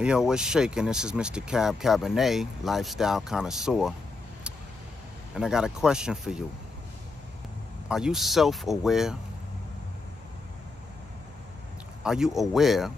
Yo, what's shaking? This is Mr. Cab Cabernet, lifestyle connoisseur. And I got a question for you. Are you self aware? Are you aware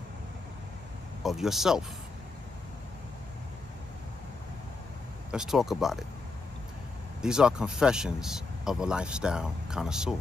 of yourself? Let's talk about it. These are confessions of a lifestyle connoisseur.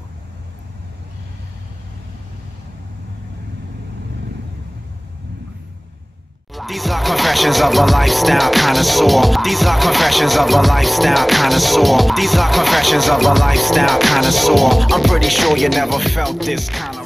Are confessions of a lifestyle connoisseur. These are confessions of a lifestyle connoisseur. These are confessions of a lifestyle connoisseur. I'm pretty sure you never felt this kind of.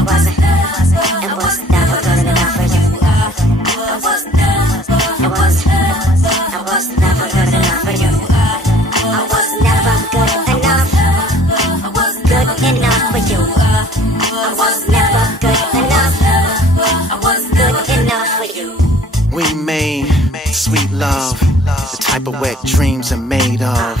The wet dreams are made of.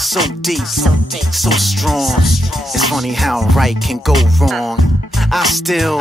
So deep, so strong. It's funny how right can go wrong. I still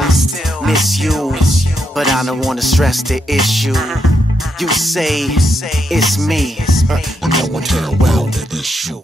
miss you, but I don't wanna stress the issue. You say it's me, uh, but no one turn around at this you.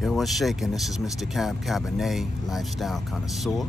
Yo, what's shaking? This is Mr. Cab Cabernet, lifestyle connoisseur.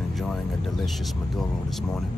Enjoying a delicious Maduro this morning.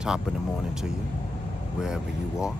Top of the morning to you, wherever you are.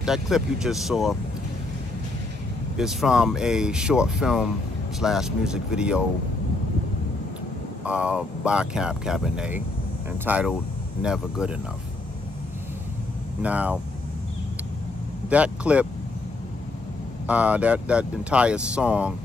That clip you just saw is from a short film slash music video uh, by Cab Cabernet entitled Never Good Enough. Now, that clip, uh, that that entire song,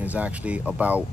is actually about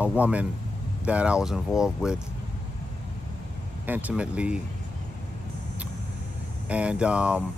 a woman that I was involved with intimately, and um,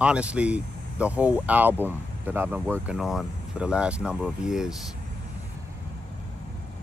honestly, the whole album that I've been working on for the last number of years.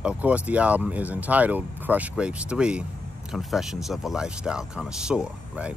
Of course, the album is entitled Krushed Grapes 3 Confessions of a Lifestyle Connoisseur, right?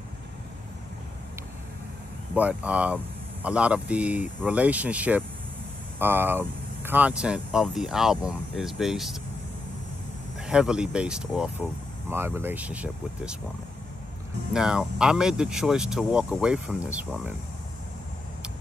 But um, a lot of the relationship uh, content of the album is based heavily based off of my relationship with this woman. Now, I made the choice to walk away from this woman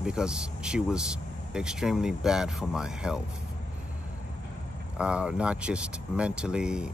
because she was extremely bad for my health. Uh, not just mentally,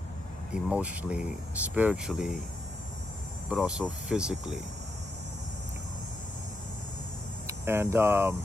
emotionally, spiritually, but also physically. And um,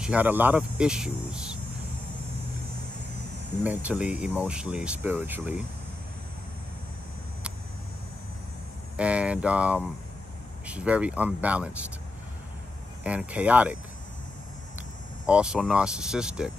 she had a lot of issues mentally, emotionally, spiritually. And um, she's very unbalanced and chaotic, also narcissistic.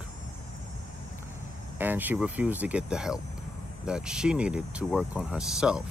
And she refused to get the help that she needed to work on herself.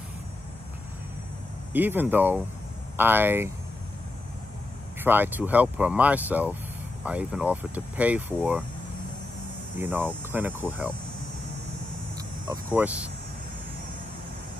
Even though I tried to help her myself, I even offered to pay for, you know, clinical help. Of course,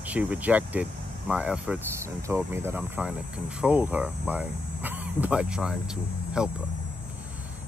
she rejected my efforts and told me that I'm trying to control her by by trying to help her.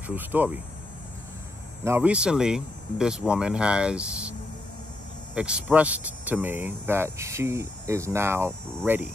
True story. Now, recently, this woman has expressed to me that she is now ready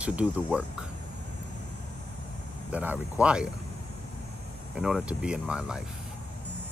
to do the work that I require in order to be in my life.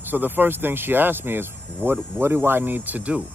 So the first thing she asked me is, what, what do I need to do?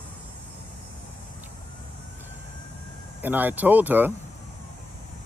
And I told her,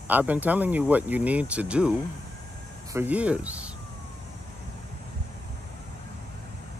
I've been telling you what you need to do for years.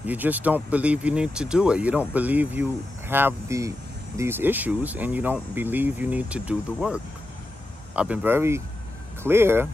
You just don't believe you need to do it. You don't believe you have the these issues and you don't believe you need to do the work. I've been very clear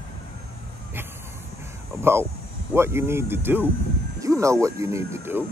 about what you need to do. You know what you need to do.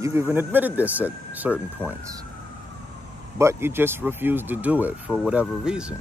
You've even admitted this at certain points. But you just refuse to do it for whatever reason.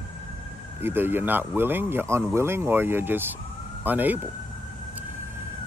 Either you're not willing, you're unwilling, or you're just unable.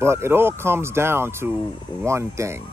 But it all comes down to one thing.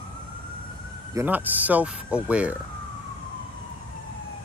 You're not self-aware.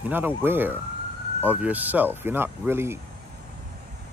You're not aware of yourself. You're not really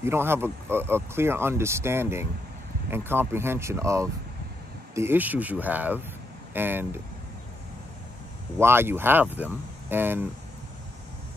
you don't have a, a, a clear understanding and comprehension of the issues you have and why you have them and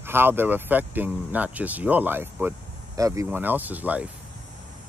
how they're affecting not just your life but everyone else's life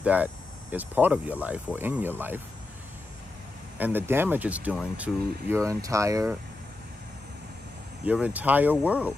that is part of your life or in your life and the damage it's doing to your entire your entire world.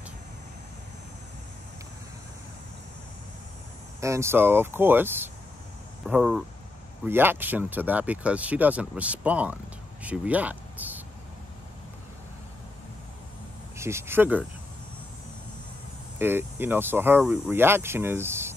And so of course her reaction to that because she doesn't respond. She reacts. She's triggered. It you know so her re reaction is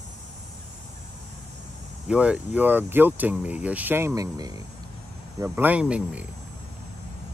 you're you're guilting me. You're shaming me. You're blaming me.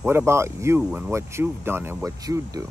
What about you and what you've done and what you do?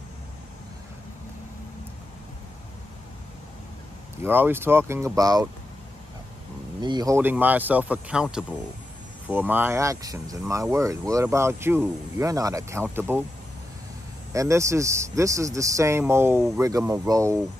You're always talking about me holding myself accountable for my actions and my words. What about you? You're not accountable. And this is this is the same old rigmarole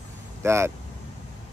that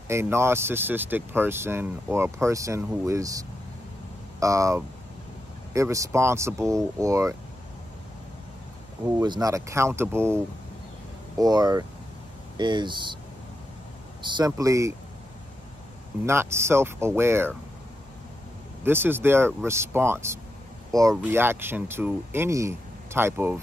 a narcissistic person or a person who is uh, irresponsible or who is not accountable or is simply not self-aware. This is their response or reaction to any type of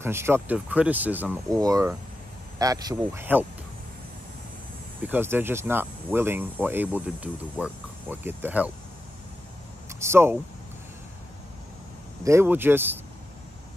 constructive criticism or actual help because they're just not willing or able to do the work or get the help. So, they will just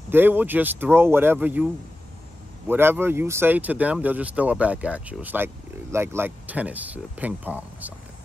they will just throw whatever you whatever you say to them they'll just throw it back at you. It's like like like tennis uh, ping pong or something.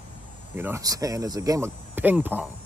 You know what i'm saying? It's a game of ping pong.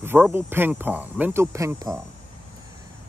Verbal ping pong mental ping pong.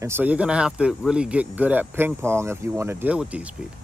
And so you're going to have to really get good at ping pong if you want to deal with these people.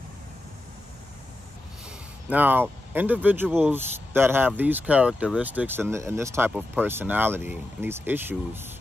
Now individuals that have these characteristics and, and this type of personality and these issues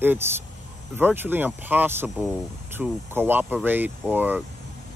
it's virtually impossible to cooperate or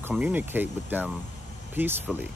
communicate with them peacefully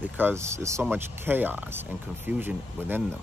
because there's so much chaos and confusion within them.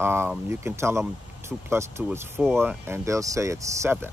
Um, you can tell them two plus two is four and they'll say it's seven.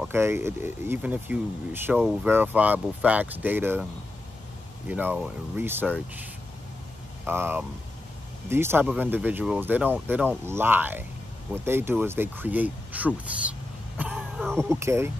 Okay, it, it, even if you show verifiable facts, data, you know, research, um, these type of individuals, they don't, they don't lie what they do is they create truths. okay?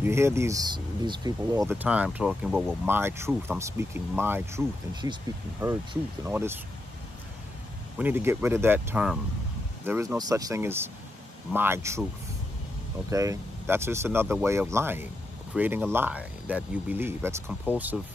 You hear these these people all the time talking about, well, my truth. I'm speaking my truth, and she's speaking her truth, and all this. We need to get rid of that term. There is no such thing as my truth. Okay? That's just another way of lying, creating a lie that you believe. That's compulsive.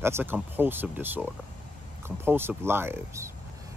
That's a compulsive disorder. Compulsive liars.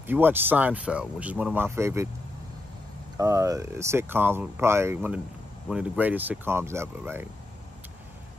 If you watch Seinfeld, which is one of my favorite uh, sitcoms, probably one of one of the greatest sitcoms ever, right?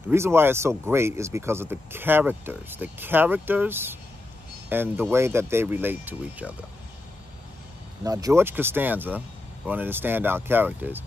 The reason why it's so great is because of the characters, the characters, and the way that they relate to each other. Now, George Costanza, one of the standout characters,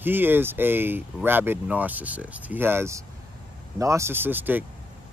he is a rabid narcissist. He has narcissistic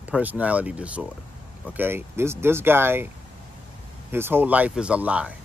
personality disorder. Okay, this this guy, his whole life is a lie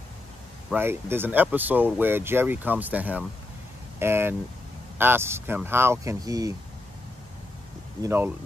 right? There's an episode where Jerry comes to him and asks him how can he, you know,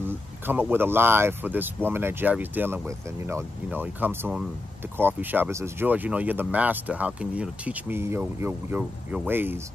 come up with a lie for this woman that Jerry's dealing with. And, you know, you know, he comes to him the coffee shop and says, George, you know, you're the master. How can you, you know, teach me your, your, your, your ways?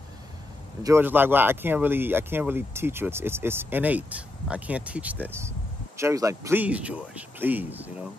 And George is like, well, I can't really, I can't really teach you. It's, it's, it's innate. I can't teach this. Jerry's like, please, George, please, you know.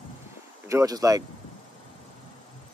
George is like,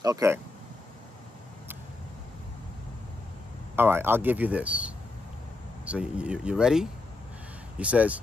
okay, all right, I'll give you this. So you, you ready? He says,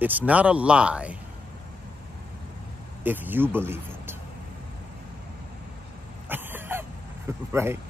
it's not a lie if you believe it. right?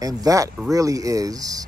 And that really is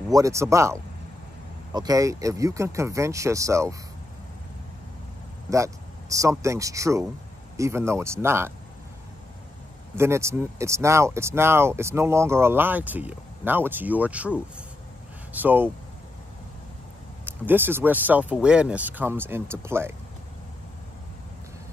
what it's about. Okay? If you can convince yourself that something's true, even though it's not, then it's it's now it's now it's no longer a lie to you. Now it's your truth. So this is where self-awareness comes into play.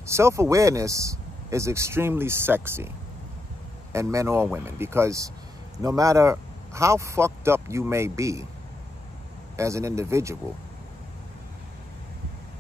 self-awareness is extremely sexy and men or women because no matter how fucked up you may be as an individual,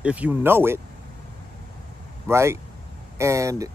if you know it, right, and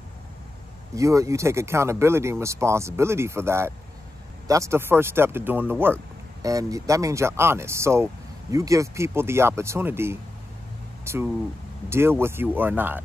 you you take accountability and responsibility for that, that's the first step to doing the work. And that means you're honest. So you give people the opportunity to deal with you or not.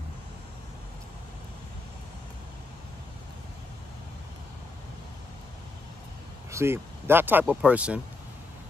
See, that type of person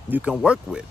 you can work with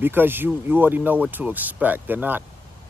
because you you already know what to expect. They're not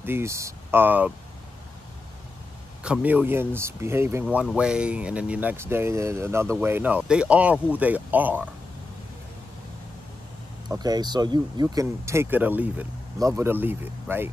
these uh, chameleons behaving one way and then the next day another way. No, they are who they are. Okay, so you you can take it or leave it, love it or leave it, right?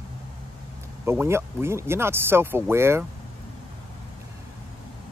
But when you're when you're not self-aware,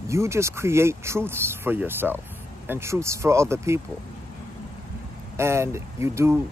you just create truths for yourself and truths for other people, and you do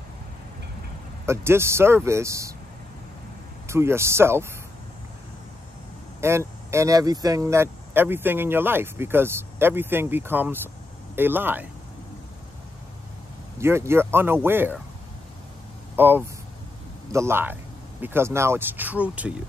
a disservice to yourself and and everything that everything in your life because everything becomes a lie. You're you're unaware of the lie because now it's true to you.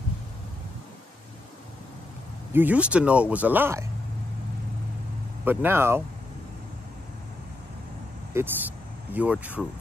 You used to know it was a lie but now it's your truth.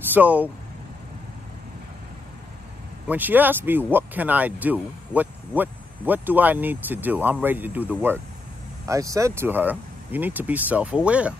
So when she asked me, what can I do? What, what, what do I need to do? I'm ready to do the work. I said to her, you need to be self-aware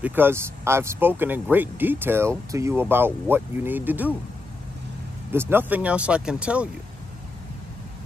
because I've spoken in great detail to you about what you need to do. There's nothing else I can tell you.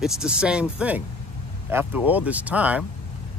It's the same thing. After all this time,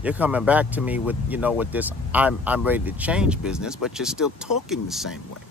you're coming back to me with, you know, with this, I'm, I'm ready to change business, but you're still talking the same way.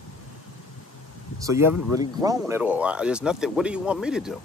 So you haven't really grown at all. There's nothing. What do you want me to do?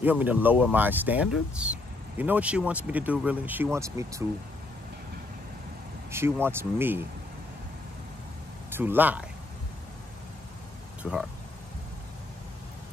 You want me to lower my standards? You know what she wants me to do, really? She wants me to, she wants me to lie to her.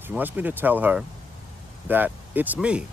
She wants me to tell her that it's me.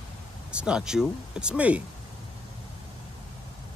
It's not you. It's me.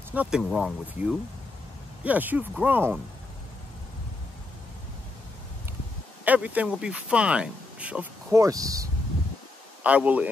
There's nothing wrong with you. Yes, you've grown. Everything will be fine. Of course, I will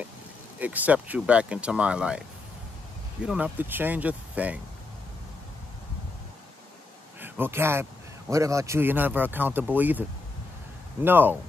accept you back into my life. You don't have to change a thing. Well, Cab, what about you? You're never accountable either. No.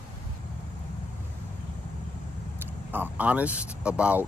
I'm honest about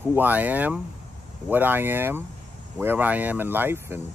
who I am, what I am, where I am in life, and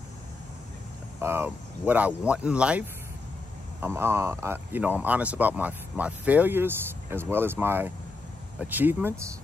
uh, what I want in life. I'm, uh, I, you know, I'm honest about my my failures as well as my achievements.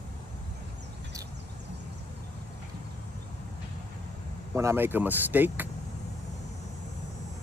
When I make a mistake,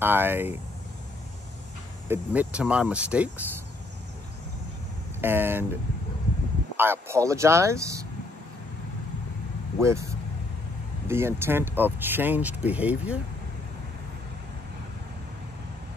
I admit to my mistakes and I apologize with the intent of changed behavior.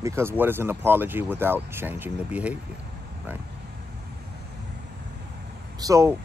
Because what is an apology without changing the behavior, right? So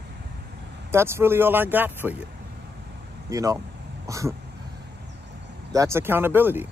that's really all I got for you. You know, that's accountability.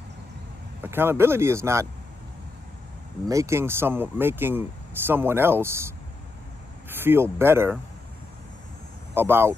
Accountability is not making some making someone else feel better about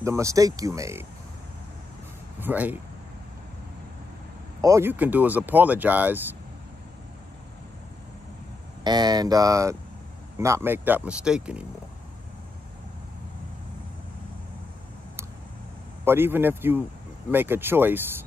the mistake you made, right? All you can do is apologize and uh, not make that mistake anymore. But even if you make a choice,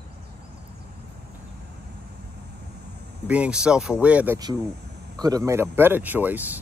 being self-aware that you could have made a better choice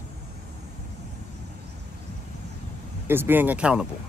is being accountable.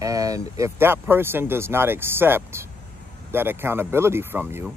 And if that person does not accept that accountability from you,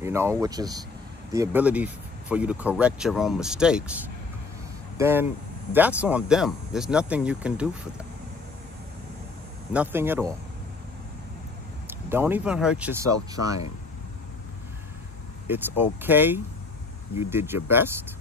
you know, which is the ability for you to correct your own mistakes, then that's on them. There's nothing you can do for them. Nothing at all. Don't even hurt yourself trying it's okay. You did your best.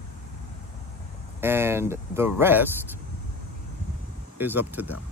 And the rest is up to them.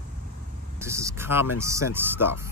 This is common sense stuff.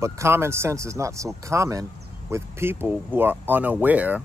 But common sense is not so common with people who are unaware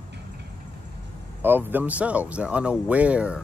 of themselves. They're unaware.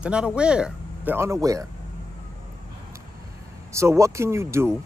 They're not aware. They're unaware. So, what can you do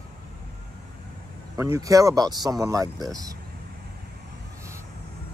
when you care about someone like this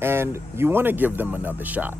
and you want to give them another shot?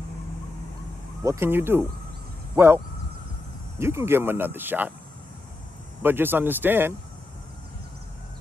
What can you do? Well, you can give them another shot, but just understand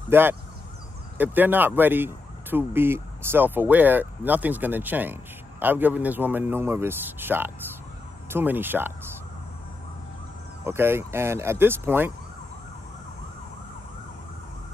that if they're not ready to be self aware, nothing's going to change. I've given this woman numerous shots, too many shots. Okay, and at this point,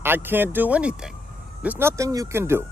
I can't do anything. There's nothing you can do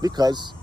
because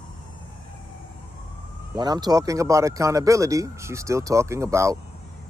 when I'm talking about accountability, she's still talking about,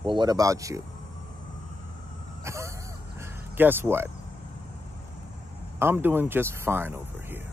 well, what about you? Guess what? I'm doing just fine over here.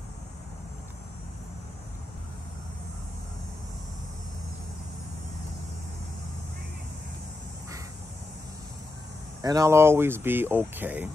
And I'll always be okay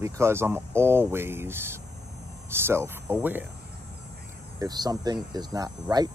because I'm always self aware. If something is not right,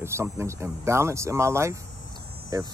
if something's imbalanced in my life, if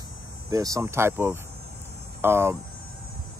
there's some type of uh,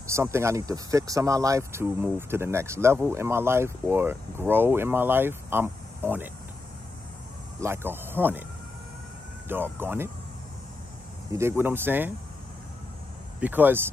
something I need to fix in my life to move to the next level in my life or grow in my life, I'm on it. Like a hornet. Doggone it. You dig what I'm saying? Because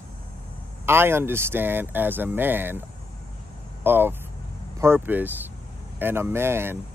I understand as a man of purpose and a man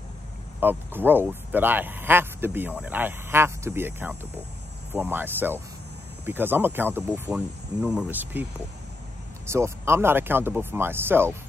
of growth that I have to be on it. I have to be accountable for myself because I'm accountable for numerous people. So if I'm not accountable for myself,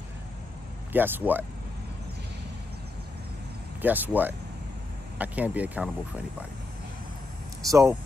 guess what? Guess what? I can't be accountable for anybody. So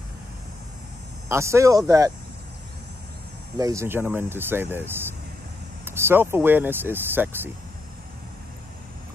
I say all that, ladies and gentlemen, to say this. Self-awareness is sexy.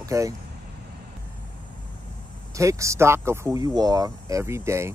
Okay? Take stock of who you are every day.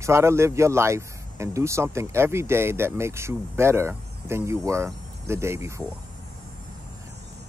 Try to live your life and do something every day that makes you better than you were the day before.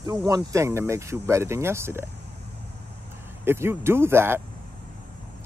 Do one thing that makes you better than yesterday. If you do that,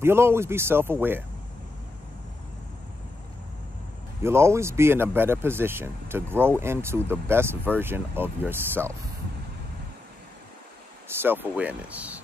you'll always be self aware. You'll always be in a better position to grow into the best version of yourself. Self awareness.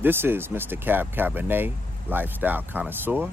This is Mr. Cab Cabernet, lifestyle connoisseur.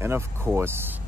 And of course,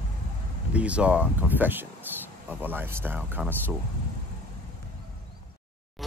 these are confessions of a lifestyle connoisseur.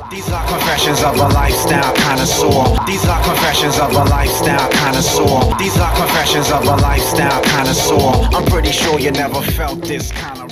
These are confessions of a lifestyle connoisseur. These are confessions of a lifestyle connoisseur. These are confessions of a lifestyle connoisseur. I'm pretty sure you never felt this kind